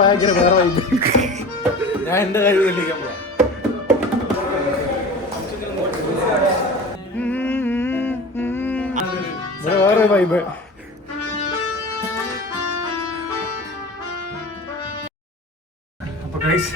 ഭയങ്കര വേറെ വൈബ് ഞാൻ എന്റെ കഴിവ് തെളിയിക്കാൻ പോവാം. ഇവിടെ വേറെ വൈബ് അപ്പൊ ഗൈസ്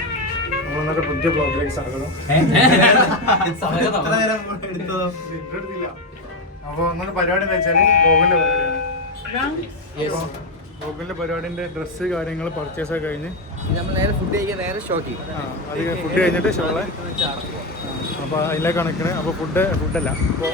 നമ്മൾ ഇന്നത്തെ പുതിയ ബ്ലോഗിലേക്ക് സ്വാഗതം. അപ്പൊ ഒന്നൊരു പരിപാടി എന്താ വെച്ചാൽ ഗോകുലിന്റെ പരിപാടിയാണ്. ഗോകുലിന്റെ പരിപാടിന്റെ ഡ്രസ്സ് കാര്യങ്ങൾ പർച്ചേസ് ഒക്കെ കഴിഞ്ഞ്. നമ്മൾ നേരെ ഫുഡ് കഴിക്കാൻ നേരെ ഷോക്കി ആ, അത് ഫുഡ് കഴിഞ്ഞിട്ട് ഷോളെ അപ്പൊ അതിലേക്ക് കണക്കിന് അപ്പൊ ഫുഡ് ഫുഡല്ല അപ്പോൾ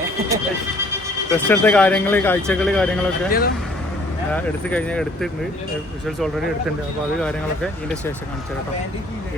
ഡ്രസ് എടുത്ത കാര്യങ്ങൾ കാഴ്ചകൾ കാര്യങ്ങളൊക്കെ എടുത്തു എടുത്ത് കഴിഞ്ഞ എടുത്തിട്ടുണ്ട്. വിഷ്വൽസ് ഓൾറെഡി എടുത്തിട്ടുണ്ട്. അപ്പോൾ അത് കാര്യങ്ങളൊക്കെ ഇതിന്റെ ശേഷം കാണിച്ചു കേട്ടോ.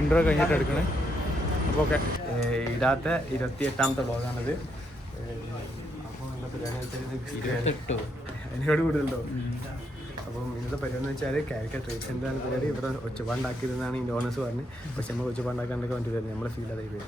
ഇൻട്രോ കഴിഞ്ഞിട്ട് എടുക്കണേ. അപ്പോൾ ഓക്കെ ഇടാത്ത ഇരുപത്തി എട്ടാമത്തെ ബ്ലോഗാണിത് അപ്പോൾ ഇന്നത്തെ പരിപാടി? അതിനോട് കൂടുതലുണ്ടോ അപ്പം ഇന്നത്തെ പരിപാടി എന്ന് വെച്ചാൽ കാരിക്കർ ട്രേഡ് സെന്ററാണ് പരിപാടി? ഇവിടെ ഒച്ചപ്പാണ്ടാക്കിയതെന്നാണ് ഇതിന്റെ ഓണേഴ്സ് പറഞ്ഞ്. പക്ഷെ നമ്മൾ ഒച്ചപ്പാണ്ടാക്കാണ്ടൊക്കെ വേണ്ടി നമ്മളെ ഫീൽ അതായി പോയി.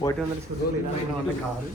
പോയിട്ട് വന്നിട്ട് കാറ്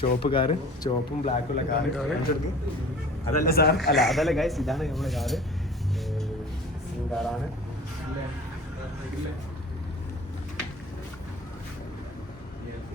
ചുവപ്പ് കാറ് ചുവപ്പും ബ്ലാക്കും ഉള്ള കാറ് അതല്ല സാർ അല്ല അതല്ല ഗൈസ് ഇതാണ് നമ്മുടെ കാറ് കാറാണ്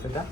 സെറ്റാ.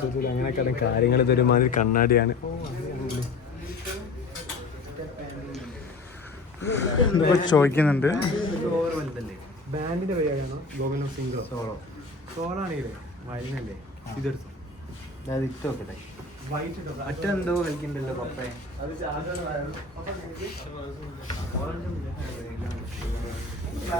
അങ്ങനെയൊക്കെ കാര്യങ്ങൾ ഇതൊരുമാതിരി കണ്ണാടിയാണ്. ചോദിക്കുന്നുണ്ട്. ബാൻഡിന്റെ ഒരു ഗോകുലം സിംഗോ സോളോ. സോളോ ആണെങ്കിലേ വയലിനല്ലേ? ഇതെടുത്തു ഇട്ടോക്കട്ടെ വൈറ്റ് മറ്റെന്തോ കളിക്കണ്ടല്ലോ പപ്പേ.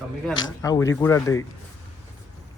കമ്മിക്കാരനാ ആ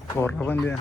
ഉരിക്കൂടാട്ട് കുറവെന്താ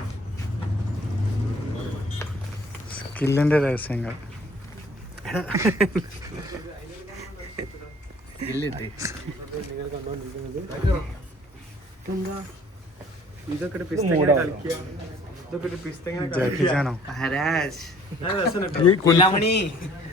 സ്കില്ലിന്റെ രഹസ്യങ്ങൾ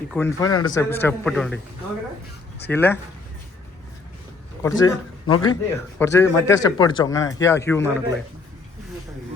ഈ കുൻഫോൻ രണ്ട് സ്റ്റെപ്പ് സ്റ്റെപ്പ് ഇട്ടോണ്ട്. ശീലേ? കുറച്ച് നോക്ക്. കുറച്ച് മറ്റേ സ്റ്റെപ്പ് അടിച്ചോ. അങ്ങനെ. ഹിയാ ഹ്യൂ എന്നാണ് പറഞ്ഞിട്ടില്ലേ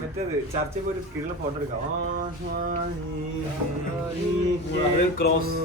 മറ്റേത് ചർച്ചയിൽ പോയി കീഴിലെ ഫോട്ടോ എടുക്കാം ക്രോസ്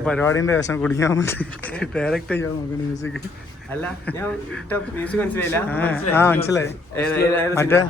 പരിപാടിന്റെ ശേഷം കുടിക്കാൻ ഡയറക്റ്റ് ചെയ്യാൻ നോക്കണ മ്യൂസിക് അല്ല ഞാൻ മ്യൂസിക് മനസ്സിലായില്ല ആ മനസ്സിലായി മറ്റേ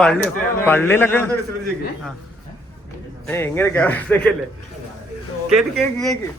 പള്ളി പള്ളിയിലൊക്കെ എങ്ങനെ കേൾക്കല്ലേ കേക്ക് കേക്ക് കേക്ക്.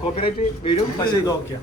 കോപ്പിറൈറ്റ് വരും പക്ഷേ ഇത് ഓക്കെ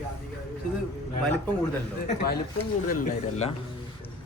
ഇത് വലിപ്പം വലിപ്പം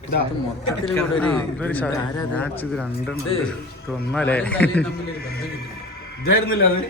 ഇതാ മൊത്തത്തിൽ ഇവിടെ ഒരു ഇതൊരു മാച്ച് ഇത്? രണ്ടെണ്ണം ഇത് ഒന്നല്ലേ ഇതായിരുന്നില്ല അത്?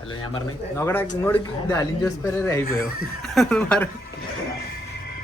അല്ല ഞാൻ പറഞ്ഞു. നോക്കടാ ഇങ്ങോട്ട് ഇത് അലിൻ ജോസ് പെരേര ആയി പോയോ?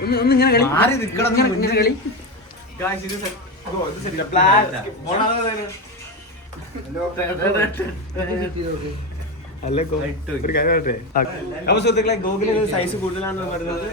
ഒന്ന് ഒന്ന് ഇങ്ങനെ കളി. ഇങ്ങനെ ഇങ്ങനെ കളി. അല്ല ഒരു കാര്യം പറയട്ടെ? അപ്പൊ സുഹൃത്തുക്കളെ ഗോകുലിന് സൈസ് കൂടുതലാണെന്ന് പറയുന്നത്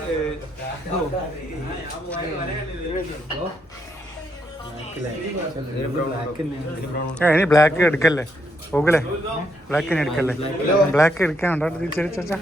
ഇനി ബ്ലാക്ക് എടുക്കല്ലേ? പോകലേ ബ്ലാക്ക് ഇനി എടുക്കല്ലേ? ബ്ലാക്ക് എടുക്കാൻ ഉണ്ടോ തിരിച്ചു ചേച്ചാ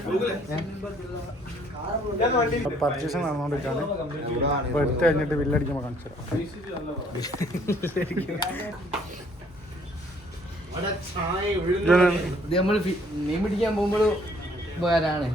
പർച്ചേസ് നടന്നുകൊണ്ടിരിക്കുകയാണ് അപ്പോൾ എടുത്തു കഴിഞ്ഞിട്ട് ബില്ലടിക്കുമ്പോൾ കാണിച്ചു നമ്മൾ മീൻ പിടിക്കാൻ പോകുമ്പോൾ ഉപകാരമാണ്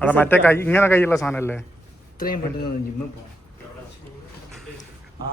അവിടെ മറ്റേ കൈ ഇങ്ങനെ കൈയുള്ള സാധനല്ലേ? ഇത്രയും പെട്ടെന്ന് ജിമ്മിൽ പോകാം ആ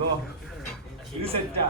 ഗോ. ഇത് സെറ്റാ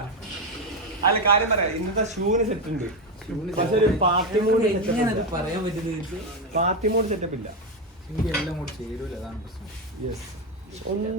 അല്ല കാര്യം പറയാം. ഇന്നത്തെ ഷൂന് സെറ്റ് ഉണ്ട്. പക്ഷെ ഒരു പാർട്ടി മോഡ് പറയാൻ പറ്റുന്നത് പാർട്ടി മോഡ് സെറ്റപ്പ് ഇല്ല. എല്ലാം കൂടി ചേരൂല? അതാണ് പ്രശ്നം. യെസ് വേണ്ട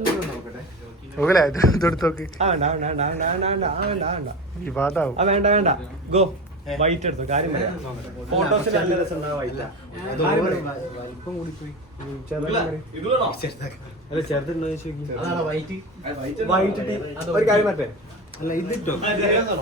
വേണ്ട വേണ്ട വേണ്ട വേണ്ട ആ വേണ്ട ആ വേണ്ട. വിവാദാവും. ആ വേണ്ട വേണ്ട. ഗോ. വൈറ്റ് എടുത്തു? കാര്യം പറയാം. ഫോട്ടോസിൽ നല്ല രസം വലിപ്പം കൂടിപ്പോയി. അല്ല ചെറുതുണ്ടോ വൈറ്റ്? ഒരു കാര്യം മറ്റേ അല്ല ഇതിട്ടോ?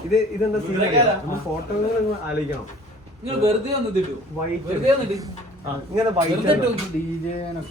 ഇത് ഇതെന്താ സീൻ ഫോട്ടോകൾ ആലോചിക്കണം. നിങ്ങൾ വെറുതെ വന്നിട്ടു. വെറുതെ ഇങ്ങനെ വൈറ്റ് വെറുതെ ആണ്.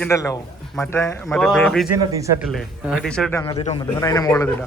ഉണ്ടല്ലോ മറ്റേ മറ്റേ ബേബിജിന്റെ ടീഷർട്ട് ഇല്ലേ? ആ ടീഷർട്ട് അങ്ങനത്തെ ഒന്നുമില്ല എന്നിട്ട് അതിന്റെ മുകളിൽ ഇതില്ല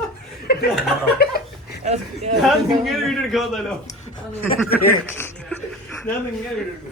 ഞാൻ നിങ്ങൾ വീഡിയോ എടുക്കും.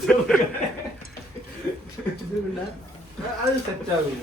സുഹൃത്തുക്കളെ, അത് സെറ്റ് ആവില്ല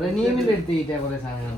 റനീമിന്റെ അടുത്ത് ഈറ്റ കുറെ സാധനങ്ങൾ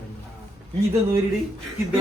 ഇതൊന്നും ഒരിടി ഇത്.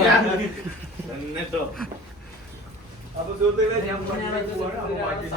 എന്നിട്ടോ? അപ്പൊ സുഹൃത്തുക്കളെ ഞാൻ പണിയാനൊക്കെ പോവാണ്. അപ്പൊ ബാക്കി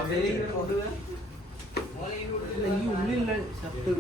ഈ ഉള്ളിലുള്ള ഷർട്ട്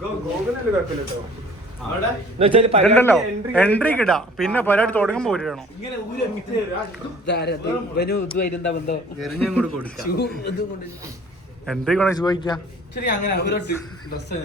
ഗോ- ഗോകുലല്ലേ കുഴപ്പമില്ല കേട്ടോ. അവിടെ ഇതുണ്ടല്ലോ എൻട്രി കിടാ പിന്നെ പരിപാടി തുടങ്ങുമ്പോ എൻട്രി കൊണ്ട് ചോദിക്കാം. ശരി അങ്ങനെ ഡ്രസ്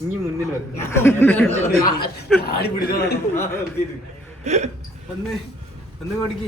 ഇനി മുന്നിൽ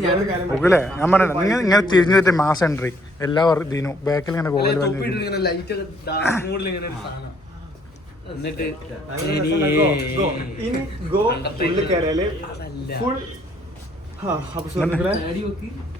ഞാൻ മുകളെ ഞാൻ പറഞ്ഞ നിങ്ങൾ ഇങ്ങനെ തിരിഞ്ഞിട്ട് മാസ് എൻട്രി. എല്ലാ ഇതിനു ബാക്കിൽ ഇങ്ങനെ ഗോകുൽ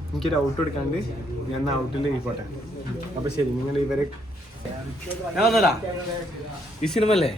എനിക്കൊരു ഔട്ട് എടുക്കാണ്ട് ഞാൻ ഔട്ടിൽ പോട്ടെ അപ്പൊ ശരി നിങ്ങൾ ഇവരെ ഞാൻ വന്നടാ ഈ സിനിമ അല്ലേ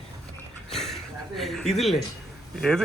ഇതില്ലേ? ഏത്?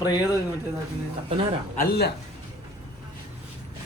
പ്രേതം മറ്റേ അപ്പനാരാ അല്ല.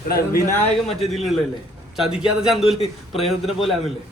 എടാ വിനായകൻ മറ്റേ ഇതിലുള്ളല്ലേ ചതിക്കാത്ത ചന്തൂൽ പ്രേതത്തിനെ പോലെ ആവില്ലേ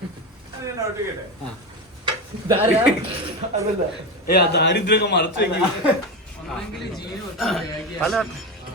ആ. ഏ ആ ദാരിദ്ര്യമൊക്കെ മറച്ചു പല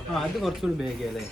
ആ അത് കുറച്ചുകൂടി ബേഗല്ലേ അല്ലേ?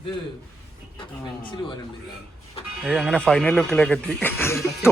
ഇത് പെൻസിൽ പോലെ അങ്ങനെ ഫൈനൽ ലുക്കിലേക്ക് എത്തി.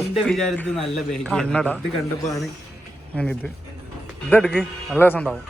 എന്റെ വിചാരത്തിൽ നല്ല ബാഗ് കണ്ണട. ഇത് കണ്ടപ്പോ ആണ് അങ്ങനെ ഇത്. ഇതെടുക്ക് നല്ല രസം ഉണ്ടാവും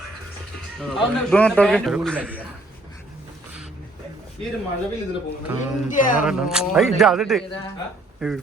അതിട്ട്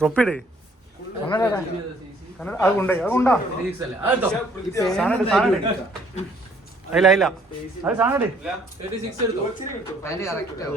തൊപ്പിട് അങ്ങനെ അത് കൊണ്ടേ അത് കൊണ്ടാ. physics അല്ലേ? അതെടുത്തോ. സാധനം ഇട്, സാധനം ഇട്. അതില്ല അതില്ല അത് സാധനം ഇട്. 36 എടുത്തോ.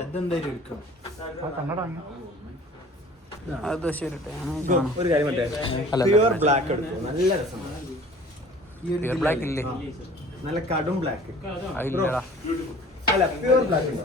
ഇതെന്തായാലും എടുക്കാം ആ കന്നഡ അങ്ങ്. അത് ശരി ഒരു കാര്യം മറ്റേ പ്യുവർ ബ്ലാക്ക് എടുത്തു? നല്ല രസമാണ്. ഒരു ബ്ലാക്ക് ഇല്ലേ? നല്ല കടും ബ്ലാക്ക് അല്ല പ്യുവർ ബ്ലാക്ക് ഉണ്ടോ?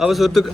അപ്പൊ സുഹൃത്തുക്കൾ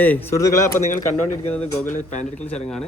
ഏയ് സുഹൃത്തുക്കളെ അപ്പൊ നിങ്ങൾ കണ്ടോണ്ടിരിക്കുന്നത് ഗൂഗിളിൽ പാന്റ് എടുക്കുന്ന ചടങ്ങാണ്.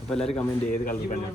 അപ്പൊ എല്ലാവരും കമന്റ് ഏത് കളർ എടുക്കണം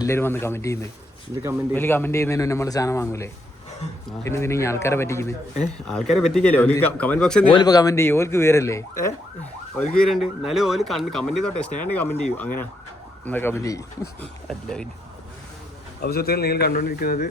എല്ലാരും വന്ന് കമന്റ് ചെയ്യുന്നത്? കമന്റ് ചെയ്യുന്നതിന് നമ്മൾ സാധനം വാങ്ങൂലേ? പിന്നെ ഇതിനെ ആൾക്കാരെ പറ്റിക്കുന്നത് ഏഹ് ആൾക്കാരെ പറ്റിക്കല്ലേ? ഓൽ കമന്റ് ബോക്സിൽ ഓലിപ്പോ കമന്റ് ചെയ്യും ഓൽക്ക് വീരല്ലേ ഏഹ് ഒരു കീറുണ്ട് എന്നാലും ഓൽ കണ്ട് കമന്റ് ചെയ്തോട്ടെ. സ്റ്റാൻഡ് കമന്റ് ചെയ്യൂ. അങ്ങനെ. എന്നാ കമന്റ് ചെയ്യും. അല്ല പിന്നെ. അപ്പൊ സുഹൃത്തുക്കൾ നിങ്ങൾ കണ്ടോണ്ടിരിക്കുന്നത്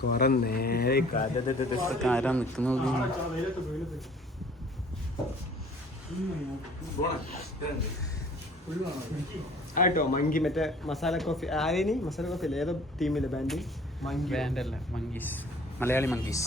കുറെ നേരെ കാരാ നിക്കുന്നത്? Auto monkey. മറ്റേ മസാല കോഫി. ആരേനി? മസാല കോഫി അല്ലേ ഏതോ ടീമിലെ band monkey. Band monkeys. Malayali monkeys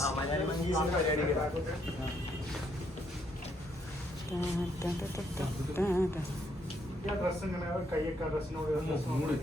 ഡ്രസ്സിനോട്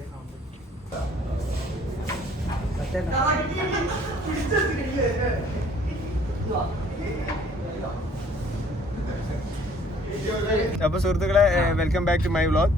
അപ്പൊ സുഹൃത്തുക്കളെ welcome back to my vlog.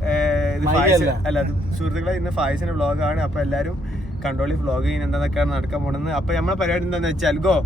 അല്ല. സുഹൃത്തുക്കളെ ഇന്ന് ഫായ്സിന്റെ വ്ളോഗാണ് അപ്പൊ എല്ലാരും കണ്ടോളി വ്ളോഗ് ചെയ്യുന്ന എന്താന്നൊക്കെയാണ് നടക്കാൻ പോണെന്ന്. അപ്പൊ നമ്മളെ പരിപാടി എന്താന്ന് വെച്ചാൽ ഗോ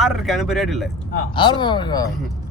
ആറരക്കാണ് പരിപാടി ഉള്ളത്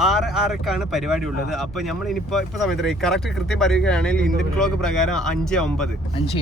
ആറ് ആറരക്കാണ് പരിപാടി ഉള്ളത് അപ്പൊ നമ്മൾ ഇനിയിപ്പോ ഇപ്പൊ സമയത്ത് കറക്റ്റ് കൃത്യം പറയുകയാണെങ്കിൽ ഇന്ത്യൻ ക്ലോക്ക് പ്രകാരം അഞ്ച് ഒമ്പത്. അഞ്ച്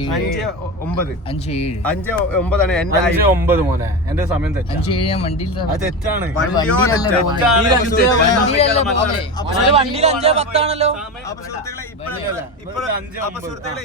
ഒമ്പത്. അഞ്ച് ഏഴ്. അഞ്ച് ഒമ്പതാണ് എന്റെ അഞ്ച് ഒമ്പത് മോനെ. എന്റെ സമയം തെറ്റാ. അഞ്ച് ഏഴ് ഞാൻ വണ്ടിയിൽ അത് തെറ്റാണ്. വണ്ടിയോ തെറ്റാണ്.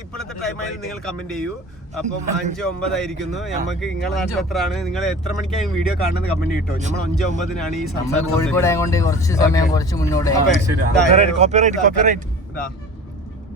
ഇപ്പോഴത്തെ ടൈമായി നിങ്ങൾ കമന്റ് ചെയ്യൂ. അപ്പം അഞ്ച് ഒമ്പതായിരിക്കുന്നു നമുക്ക് നിങ്ങളുടെ നാട്ടിൽ എത്രയാണ് നിങ്ങൾ എത്ര മണിക്കാണ് വീഡിയോ കാണുന്നത് കമന്റ് കിട്ടോ നമ്മൾ അഞ്ച് ഒമ്പതിനാണ് ഈ സംസാരം കോഴിക്കോട് ആയതുകൊണ്ട് കുറച്ച് സമയം കുറച്ച് മുന്നോട്ട്.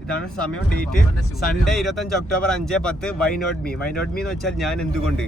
ഇതാണ് സമയം ഡേറ്റ് സൺഡേ ഇരുപത്തഞ്ച് ഒക്ടോബർ അഞ്ച് പത്ത് why not me why not me എന്ന് വെച്ചാൽ ഞാൻ എന്തുകൊണ്ട്?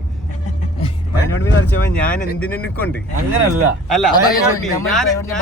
അതിനോട് പോയി ഞാൻ എന്തിനെക്കൊണ്ട് അങ്ങനല്ല. അല്ല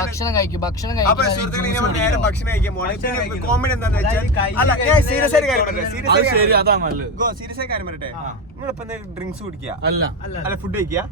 ഭക്ഷണം കഴിക്കും ഭക്ഷണം അപ്പൊ ഇനി നമ്മൾ നേരെ ഭക്ഷണം കഴിക്കാൻ പോകണം കോമഡി എന്താന്ന് വെച്ചാൽ അല്ല ഞാൻ സീരിയസ് ആയിട്ട് കാര്യം പറയട്ടെ സീരിയസ് ആയിട്ട് അതാ നല്ലത്. ഗോ സീരിയസ് ആയി കാര്യം പറയട്ടെ. നിങ്ങളിപ്പോ എന്തെങ്കിലും ഡ്രിങ്ക്സ് കുടിക്കുക? അല്ല. അല്ല. ഫുഡ് കഴിക്കുക.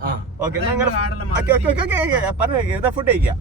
ഓക്കെ പറഞ്ഞു ഫുഡ് കഴിക്കുക?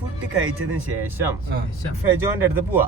ഫുഡ് കഴിച്ചതിന് ശേഷം ഫെജോന്റെ അടുത്ത് പോവാ.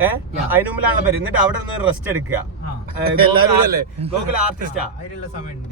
ഏ? അതിനു മുമ്പിലാണ് പേര്. എന്നിട്ട് അവിടെ നിന്ന് റെസ്റ്റ് എടുക്കുക? ഗോകുൽ ആർട്ടിസ്റ്റാ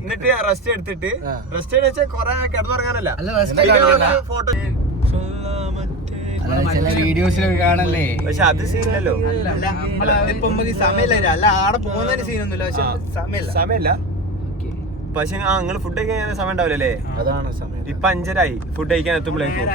എന്നിട്ട് റെസ്റ്റ് എടുത്തിട്ട് റെസ്റ്റ് വെച്ചാൽ കൊറേ കിടന്നുറങ്ങാനല്ല. ഫോട്ടോ വീഡിയോസിലൊക്കെ കാണല്ലേ? പക്ഷെ അത് സീനല്ലോ സമയമില്ല അല്ല ആടെ പോകുന്നതിന് സീനൊന്നുമില്ല പക്ഷെ സമയമില്ല. സമയമില്ല. പക്ഷെ ആ നിങ്ങൾ ഫുഡ് കഴിക്കാൻ സമയം ഉണ്ടാവില്ലല്ലേ? അതാണ് സമയം. ഇപ്പൊ അഞ്ചരായി. ഫുഡ് കഴിക്കാൻ എത്തുമ്പോഴേക്കും.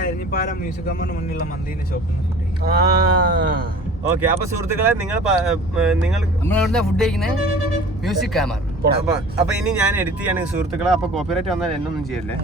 മ്യൂസിക് കമ്പറിന് മുന്നിലുള്ള മന്തിന്റെ ഷോപ്പിൽ നിന്ന് ഫുഡ് ഓക്കെ അപ്പൊ സുഹൃത്തുക്കളെ നിങ്ങൾ നിങ്ങൾ നമ്മൾ ഫുഡ് കഴിക്കുന്നത് മ്യൂസിക് ക്യാമറ അപ്പൊ അപ്പൊ ഇനി ഞാൻ എഡിറ്റ് ചെയ്യണെങ്കിൽ സുഹൃത്തുക്കളെ അപ്പൊ കോപ്പിറൈറ്റ് വന്നാൽ എന്നൊന്നും ചെയ്യല്ലേ?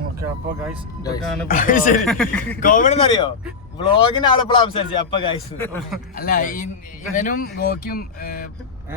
കോമഡി അറിയോ വ്ളോഗിന് ആളെപ്പോഴും സംസാരിച്ചു? അപ്പൊ ഗൈസ് അല്ല ഇവനും ഗോക്കും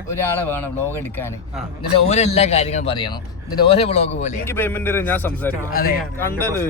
ഒരാളെ വേണം വ്ളോഗ് എടുക്കാൻ. എന്നിട്ട് ഓരെല്ലാ കാര്യങ്ങളും പറയണം. എന്നിട്ട് ഓരോ വ്ളോഗ് പോലെ. എനിക്ക് പേയ്മെന്റ് ഞാൻ സംസാരിക്കും. അതെ. കണ്ടത്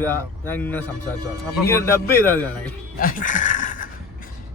ഞാൻ ഇങ്ങനെ സംസാരിച്ചു ഡബ് ചെയ്താൽ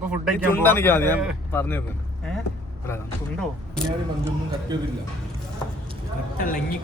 ഇപ്പൊ ഫുഡ് ഞാൻ പറഞ്ഞു ഉണ്ടോ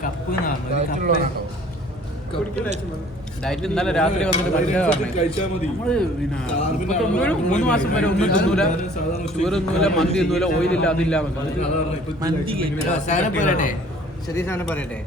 കപ്പ് ഡയറ്റ് ഇന്നലെ രാത്രി വന്നിട്ട് മൂന്ന് മാസം വരെ ഒന്നും തിന്നൂല. ഷുഗർ ഒന്നുമില്ല മന്തി ഒന്നുമില്ല ഓയിലില്ല അതില്ല മന്തി സാധനം പറയട്ടെ ശരി സാധനം പറയട്ടെ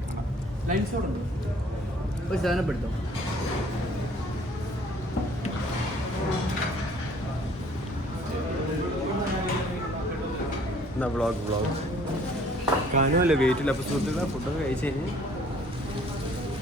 ഒരു സാധനം പെടുത്തോ. എന്നാ വ്ളോഗ് വ്ളോഗ് കാണുമല്ലോ വെയിറ്റില്ല അപ്പൊ സുഹൃത്തുക്കളെ ഫുഡൊക്കെ കഴിച്ച് കഴിഞ്ഞ്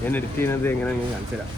ഞാൻ എഡിറ്റ് ചെയ്യുന്നത് എങ്ങനെയാണെന്ന് ഞാൻ കാണിച്ചു തരാം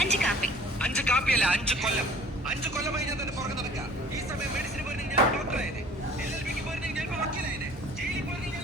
അഞ്ച് കാപ്പി. അഞ്ച് കാപ്പിയല്ല? അഞ്ച് കൊല്ലം. അഞ്ച് കൊല്ലമായി ഞാൻ തന്നെ പുറകെ നടക്കുക ഈ സമയം മെഡിസിൻ പോയി ഞാൻ ഡോക്ടറായത് എൽ എൽ ബിക്ക് പോയി ഞാൻ ഇപ്പൊ വക്കീലായത് ജയിലിൽ പോയി ഞാൻ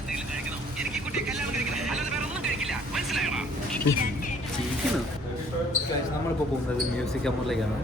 എന്തെങ്കിലും കഴിക്കണം. എനിക്ക് കുട്ടിയെ കല്യാണം കഴിക്കണം. അല്ലാതെ വേറെ ഒന്നും കഴിക്കില്ല. മനസ്സിലായണോ പോകുന്നത് മ്യൂസിക് കമ്പറിലേക്കാണ്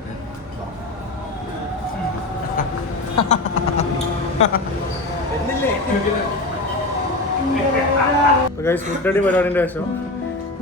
ഫുഡ് അടി പരിപാടിന്റെ ശേഷം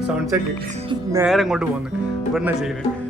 സൗണ്ട് ചെക്ക് നേരെ ഇങ്ങോട്ട് പോകുന്നു. ഇവിടെ ചെയ്യുന്നത്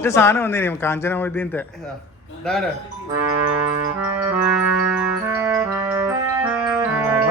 മറ്റേ സാധനം വന്നേ കാഞ്ചന മൊയ്തീന്റെ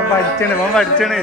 പഠിച്ചണേ പഠിച്ചണേ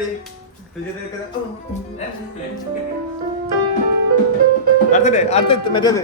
അടുത്ത മറ്റേത്.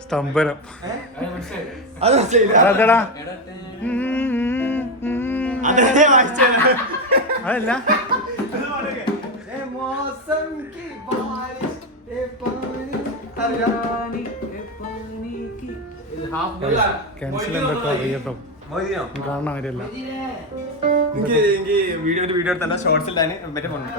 സ്തംഭനം. അത് മനസ്സിലായില്ല അതെടാ അതല്ല.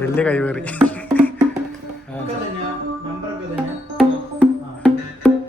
വലിയ കൈവേറി.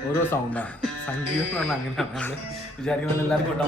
ഓരോ സൗണ്ടാണ് സംഗീതം എന്ന് പറഞ്ഞാൽ അങ്ങനെയാണ്. വിചാരിക്കുന്ന എല്ലാവർക്കും ഇവിടെ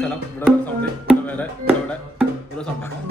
സ്ഥലം ഇവിടെ സൗണ്ട് വേറെ ഇവിടെ ഒരു സംഭവം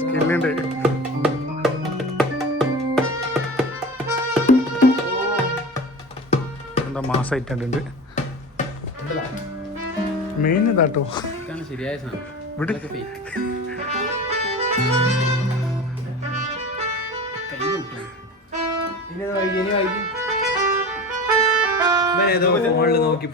സ്കില്ലുണ്ട്. എന്താ മാസമായിട്ടുണ്ട് മെയിൻ ഇതാട്ടോ. ശരിയായ സാധനം. ഇവിടെ? ഇതൊക്കെ fake. കൈ നോക്കി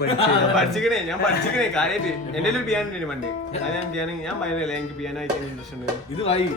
പഠിച്ചിക്കണേ ഞാൻ പഠിച്ചിക്കണേ കാര്യമായിട്ട് എന്റെ ഒരു പിയാനോ ഉണ്ട് പണ്ട്? അത് ഞാൻ പിയാനോ ഞാൻ പറയുന്നില്ല എനിക്ക് പിയാനോ ആയിട്ട് ഇൻട്രസ്റ്റ് ഉണ്ട്. ഇത് വായി?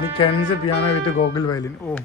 നീ കെൻസ് പിയാനോ വിത്ത് ഗോഗിൾ വയലിൻ. ഓ.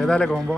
ഏതായാലും കോമ്പോ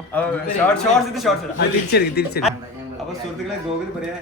അപ്പൊ സുഹൃത്തുക്കളെ ഗോകുൽ പറയാ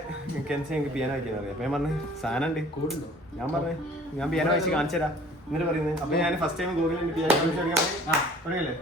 കെൻസ് എനിക്ക് പിയാനോ വയ്ക്കാൻ അറിയാം. അപ്പൊ ഞാൻ പറഞ്ഞു സാധനം ഉണ്ട്. ഞാൻ പറഞ്ഞു ഞാൻ പിയാനോ വായിച്ച് കാണിച്ചു തരാം. എന്നിട്ട് പറയുന്നത് അപ്പൊ ഞാൻ ഫസ്റ്റ് ടൈം ഗോകുലിന്റെ പിയാനോ പഠിക്കാൻ തുടങ്ങിയല്ലേ.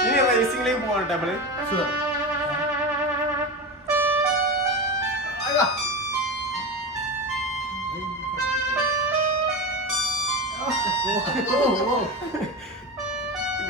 ഇനി റേസിംഗിലേക്ക് പോവാണ് ടേബിൾ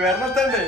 വെറുതെ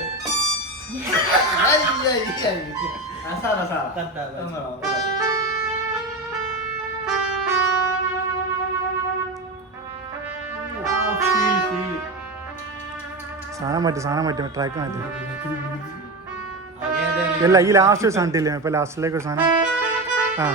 സാധനം മാറ്റി സാധനം മാറ്റി ട്രാക്ക് മാറ്റി. അല്ല ഈ ലാസ്റ്റ് ഒരു സാധനം. ഇല്ലേ ഇപ്പൊ ലാസ്റ്റിലേക്ക് ഒരു സാധനം ആ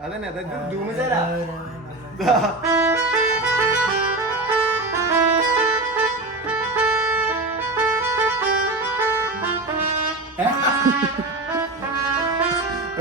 അതന്നെ അതായത് ധൂമചാരാ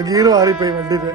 ഗീർ മാറിപ്പോയി വണ്ടിന്റെ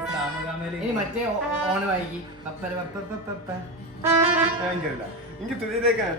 ഇനി മറ്റേ ഓണ് വായിക്കി പപ്പര പപ്പ പപ്പ പപ്പ. എനിക്കറിയില്ല. എനിക്ക് തുല്യതേക്കാണ്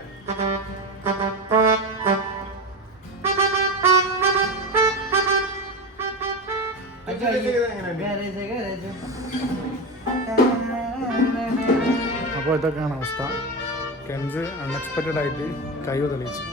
അപ്പോൾ ഇതൊക്കെയാണ് അവസ്ഥ. കെൻസ് അൺഎക്സ്പെക്റ്റഡ് ആയിട്ട് കഴിവ് തെളിയിച്ചു.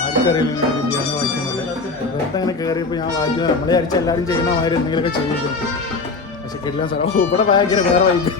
ആർക്കറിയില്ല പിയാനോ വായിക്കുന്നില്ല വെറുതെ അങ്ങനെ കയറിയപ്പോൾ ഞാൻ വായിക്കുന്നത് നമ്മളെ അടിച്ച് എല്ലാവരും ചെയ്യുന്ന മാതിരി എന്തെങ്കിലുമൊക്കെ ചെയ്യിക്കും പക്ഷെ കിട്ടില്ല സാറോ ഇവിടെ ഭയങ്കര വേറെ വായിക്കും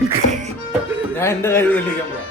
ഞാൻ എന്റെ കഴിവ് തെളിയിക്കാൻ പോവാം.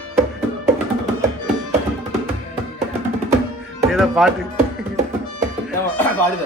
ഏതാ പാട്ട്? പാടില്ല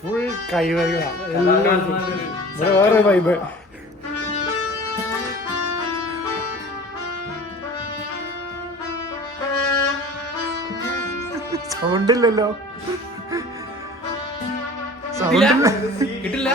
ഫുൾ കഴിവുകളാണ് എല്ലാവർക്കും ഇവിടെ വേറെ വൈബ് സൗണ്ട് ഇല്ലല്ലോ കിട്ടില്ല?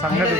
സംഗതി.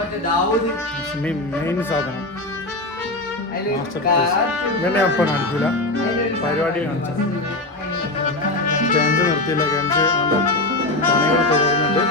മറ്റേ ദാവൂദ്. മെയിൻ സാധനം. അതിൽ മാസ്റ്റർ കാറ്റ് ഇവനെ അപ്പം കാണിക്കൂല. പരിപാടി. കാണിച്ചു. ക്യാൻസ് നിർത്തിയില്ല ക്യാൻസ് അവന്റെ പണികൾ തുടരുന്നുണ്ട്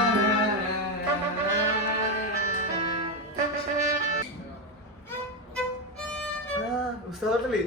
ഉസ്താദല്ലേ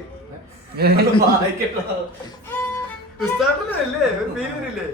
ഉസ്താദല്ലേ ഒരു പേര്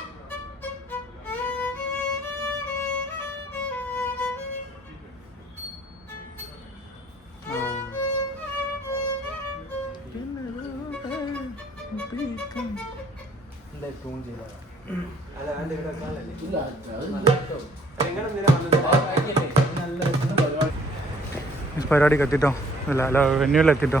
പരിപാടിക്ക് എത്തിട്ടോ. അല്ല അല്ല വെന്യൂലെത്തിട്ടോ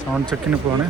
സൗണ്ട് ചെക്കിന് പോവാണ്.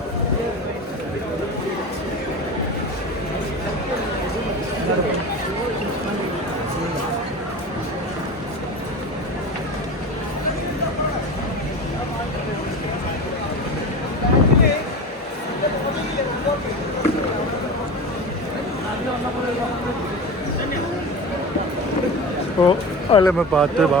ഓ അല്ല പാത്ത് വാ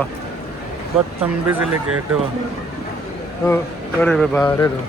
ബത്തംബിസിൽ കേട്ട് വാ ഓ ഒരു ഭാരതോ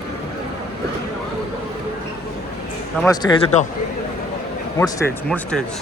നമ്മളെ സ്റ്റേജ് കേട്ടോ മൂഡ് സ്റ്റേജ് മൂഡ് സ്റ്റേജ്